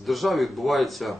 В державі відбувається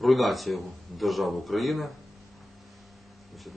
руйнація держави України.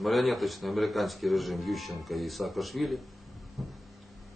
Маріонеточний американський режим Ющенка і Саакашвілі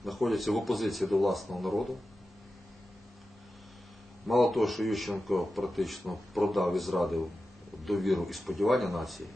знаходяться в опозиції до власного народу. Мало того, що Ющенко практично продав і зрадив довіру і сподівання нації,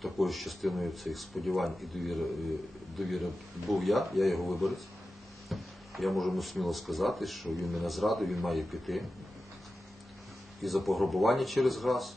такою ж частиною цих сподівань і довіри, довіри був я, я його виборець. Я можу йому сміло сказати, що він мене зрадив, він має піти. І за пограбування через газ,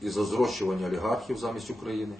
і за зрощування олігархів замість України.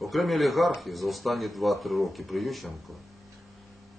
Окремі олігархи за останні 2-3 роки при Ющенко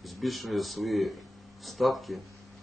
збільшили свої статки,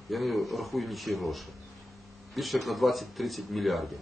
я не рахую нічі гроші, більше як на 20-30 мільярдів.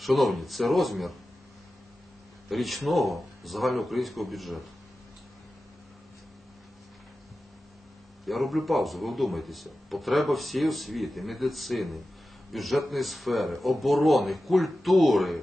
Шановні, це розмір річного загальноукраїнського бюджету. Я роблю паузу, ви вдумайтеся. Потреба всієї освіти, медицини, бюджетної сфери, оборони, культури,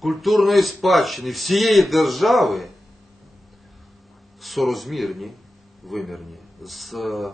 культурної спадщини всієї держави сорозмірні, вимірні, з е,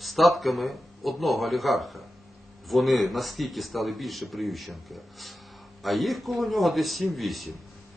статками одного олігарха. Вони настільки стали більше при Ющенка, а їх коло нього десь 7-8.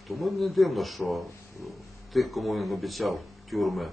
Тому не дивно, що тих, кому він обіцяв тюрми,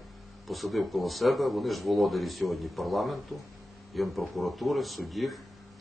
посадив коло себе, вони ж володарі сьогодні парламенту, генпрокуратури, судів,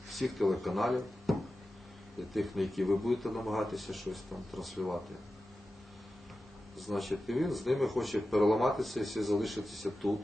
всіх телеканалів, і тих, на які ви будете намагатися щось там транслювати. Значить, і він з ними хоче переламатися і залишитися тут.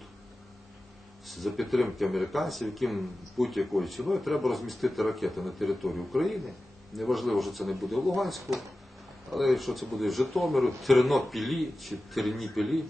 За підтримки американців, яким будь-якою ціною треба розмістити ракети на території України. Неважливо, що це не буде в Луганську, але якщо це буде в Житомирі, Тернопілі чи Терніпілі,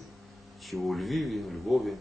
чи у Львові, Львові,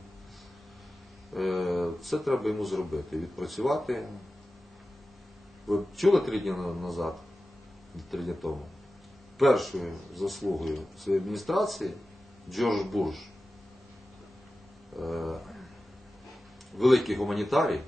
е, це треба йому зробити, відпрацювати. Ви чули три дні на- назад, три дні тому? Першою заслугою своєї адміністрації Джордж Буш, е, великий гуманітарій,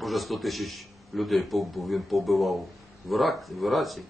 вже 100 тисяч людей він повбивав в, Ірак, в Іраці,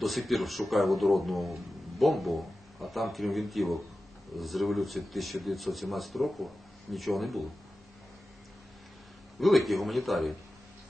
до сих пір шукає водородну бомбу, а там, крім вінтівок з революції 1917 року, нічого не було. Великий гуманітарій.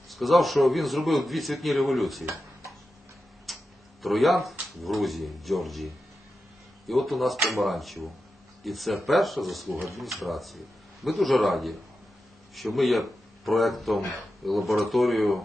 Сказав, що він зробив дві цвітні революції. Троянд в Грузії, Джорджії, і от у нас помаранчево. І це перша заслуга адміністрації. Ми дуже раді, що ми є проєктом лабораторією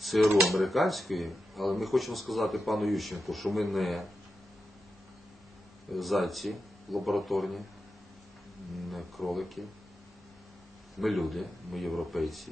ЦРУ американської, але ми хочемо сказати пану Ющенку, що ми не зайці лабораторні, кролики. Ми люди, ми європейці.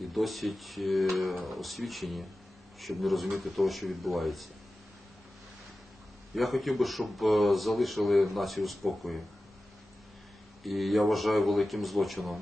І досить е, освічені, щоб не розуміти того, що відбувається. Я хотів би, щоб е, залишили націю у спокої. І я вважаю великим злочином,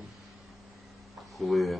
коли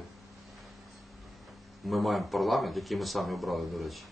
ми маємо парламент, який ми самі обрали, до речі,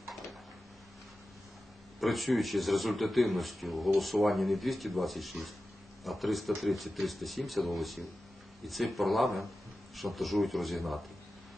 працюючи з результативністю голосування не 226, а 330-370 голосів, і цей парламент шантажують розігнати.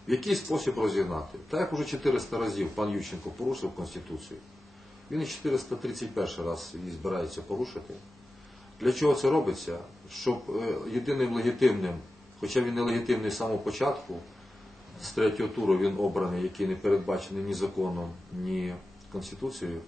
В який спосіб розігнати? Так як уже 400 разів пан Ющенко порушив Конституцію, він і 431 раз її збирається порушити. Для чого це робиться? Щоб е, єдиним легітимним, хоча він не легітимний з самого початку, з третього туру він обраний, який не передбачений ні законом, ні Конституцією,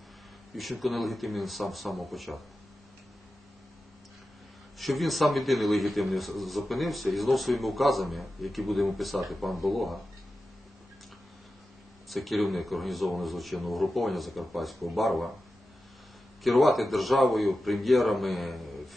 Ющенко нелегітимний сам з самого початку. Щоб він сам єдиний легітимний зупинився і знов своїми указами, які буде йому писати пан Болога, це керівник організованого злочинного угруповання Закарпатського Барва, керувати державою, прем'єрами,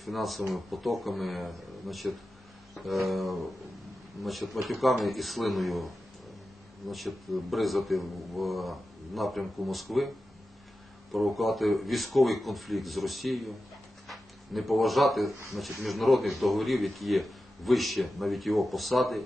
фінансовими потоками, значить, е, значить, матюками і слиною значить, бризати в напрямку Москви, провокувати військовий конфлікт з Росією, не поважати значить, міжнародних договорів, які є вище навіть його посади.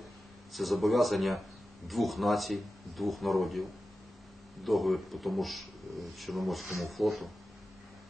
Це зобов'язання двох націй, двох народів. Договір по тому ж е, Чорноморському флоту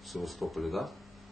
в Севастополі, да?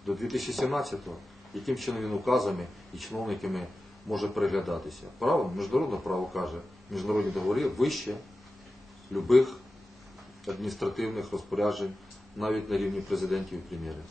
до 2017-го, яким чином він указами і чиновниками може переглядатися. Право, міжнародне право каже, міжнародні договори вище любих адміністративних розпоряджень, навіть на рівні президентів і прем'єрів.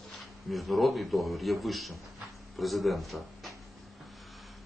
Міжнародний договір є вищим президента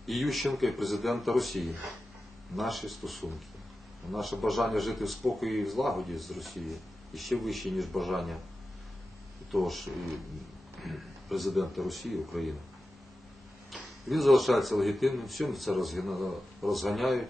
і Ющенка, і президента Росії. наші стосунки, наше бажання жити в спокої і в злагоді з Росією і ще вище, ніж бажання того ж і президента Росії України. Він залишається легітимним, всі це розганяють.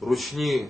Ручні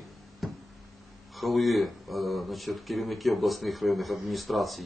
хали, е, значить, керівники обласних районних адміністрацій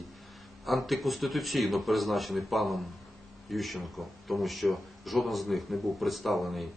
антиконституційно призначений паном Ющенко, тому що жоден з них не був представлений,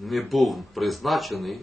не був призначений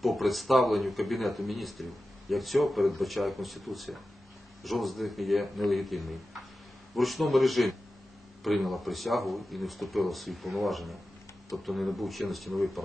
по представленню Кабінету міністрів, як цього передбачає Конституція. Жоден з них є нелегітимний. В ручному режимі прийняла присягу і не вступила в свої повноваження, тобто не набув чинності новий парламент.